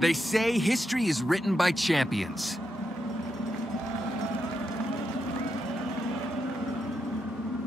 They say history is written by champions.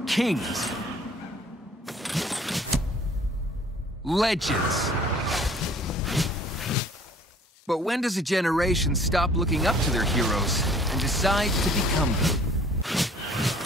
Kings. Legends. But when does a generation stop looking up to their heroes and decide to become them?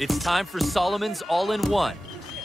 It's time for Salomon's All-in-One.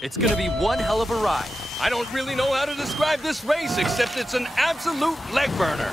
It's gonna be one hell of a ride. I don't really know how to describe this race, except it's an absolute leg burner.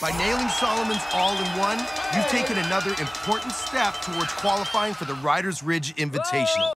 By nailing Salomon's all-in-one, you've taken another important step towards qualifying for the Riders Ridge Invitational.